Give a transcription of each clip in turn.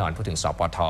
นอนพูดถึงสปท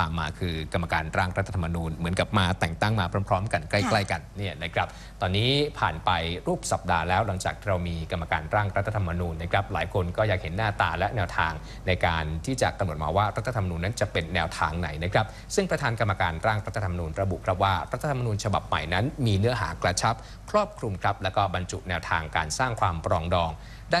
ตามมาคือกรรมการร่างรัฐธรรมนูญเหมือนกับมาแต่งตั้งมาพร้อม ๆ กันใกล้ๆกันเนี่ยนะครับ ตอนนี้ผ่านไปรูปสัปดาห์แล้วหลังจากเรามีกรรมการร่างรัฐธรรมนูญนะครับหลายคนก็อยากเห็นหน้าตาและแนวทางในการที่จะกำหนดมาว่ารัฐธรรมนูญนั้นจะเป็นแนวทางไหนนะครับ ซึ่งประธานกรรมการร่างรัฐธรรมนูญระบุครับว่ารัฐธรรมนูญฉบับใหม่นั้น มีเนื้อหากระชับ ครอบคลุมครับแล้วก็บรรจุแนวทางการสร้างความปรองดองด้า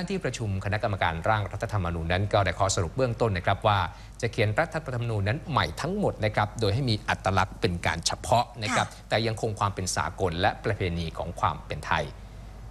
นที่ประชุมคณะกรรมการร่างรัฐธรรมนูญนั้นก็ได้ข้อสรุปเบื้องต้นนะครับว่า จะเขียนรัฐธรรมนูญนั้นใหม่ทั้งหมดนะครับโดยให้มีอัตลักษณ์เป็นการเฉพาะนะครับแต่ยังคงความเป็นสากลและประเพณีของความเป็นไทย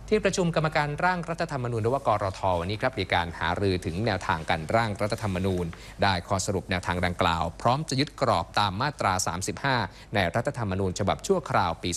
ที่ประชุมกรรมการร่างรัฐธรรมนูญหรือว่ากรทวันนี้ครับมีการหารือถึงแนวทางการร่างรัฐธรรมนูญ ได้ข้อสรุปแนวทางดังกล่าว พร้อมจะยึดกรอบตามมาตรา 35 ในรัฐธรรมนูญฉบับชั่วคราวปี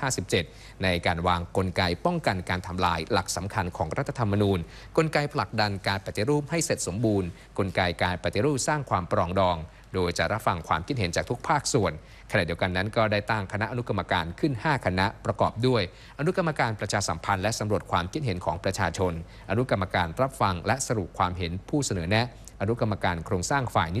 2557 ในการวางกลไกป้องกันการทำลายหลักสำคัญของรัฐธรรมนูญ กลไกผลักดันการปฏิรูปให้เสร็จสมบูรณ์ กลไกการปฏิรูปสร้างความปรองดอง โดยจะรับฟังความคิดเห็นจากทุกภาคส่วนขณะเดียวกันนั้นก็ได้ตั้งคณะอนุกรรมการขึ้น 5 คณะประกอบด้วย อนุกรรมการประชาสัมพันธ์และสำรวจความคิดเห็นของประชาชน อนุกรรมการรับฟังและสรุปความเห็นผู้เสนอแนะ อนุกรรมการโครงสร้างฝ่ายนิ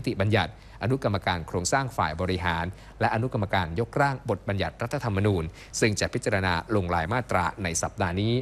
ติบัญญัติ อนุกรรมการโครงสร้างฝ่ายบริหาร และอนุกรรมการยกร่างบทบัญญัติรัฐธรรมนูญ ซึ่งจะพิจารณาลงลายมาตราในสัปดาห์นี้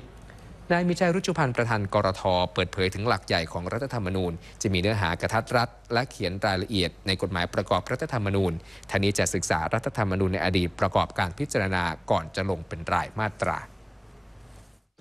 นายมิชัยรุชุพันธ์ประธานกรทเปิดเผยถึงหลักใหญ่ของรัฐธรรมนูญ จะมีเนื้อหากระทัดรัดและเขียนรายละเอียดในกฎหมายประกอบรัฐธรรมนูญท่านี้จะศึกษารัฐธรรมนูญในอดีตประกอบการพิจารณาก่อนจะลงเป็นรายมาตรา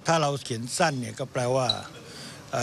ถ้าเราเขียนสั้นเนี่ยก็แปลว่า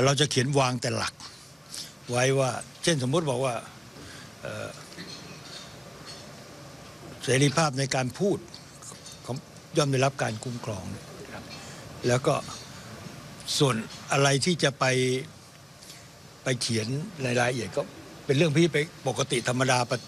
เราจะเขียนวางแต่หลัก ไว้ว่า เช่นสมมุติบอกว่าเเสรีภาพในการพูดย่อมได้รับการคุ้มครอง แล้วก็ ส่วนอะไรที่จะไปไปเขียนในรายละเอียดก็เป็นเรื่องที่ไปปกติธรรมดาปะ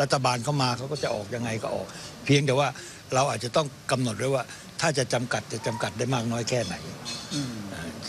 รัฐบาลเข้ามาเขาก็จะออกยังไงก็ออก เพียงแต่ว่าเราอาจจะต้องกำหนดไว้ว่า ถ้าจะจำกัดจะจำกัดได้มากน้อยแค่ไหน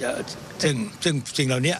จะซึ่งซึ่งสิ่งเหล่านี้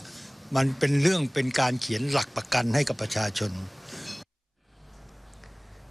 มันเป็นเรื่องเป็นการเขียนหลักประกันให้กับประชาชน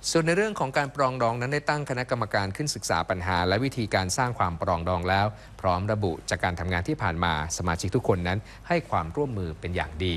ส่วนในเรื่องของการปรองดองนั้นได้ตั้งคณะกรรมการขึ้นศึกษาปัญหา และวิธีการสร้างความปรองดองแล้ว พร้อมระบุจากการทำงานที่ผ่านมาสมาชิกทุกคนนั้น ให้ความร่วมมือเป็นอย่างดี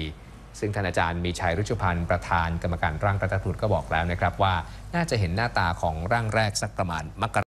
ซึ่งท่านอาจารย์มีชัยรุชุพันธ์ประธานกรรมการร่างรัฐธรรมนูญก็บอกแล้วนะครับว่า น่าจะเห็นหน้าตาของร่างแรกสักประมาณมกรา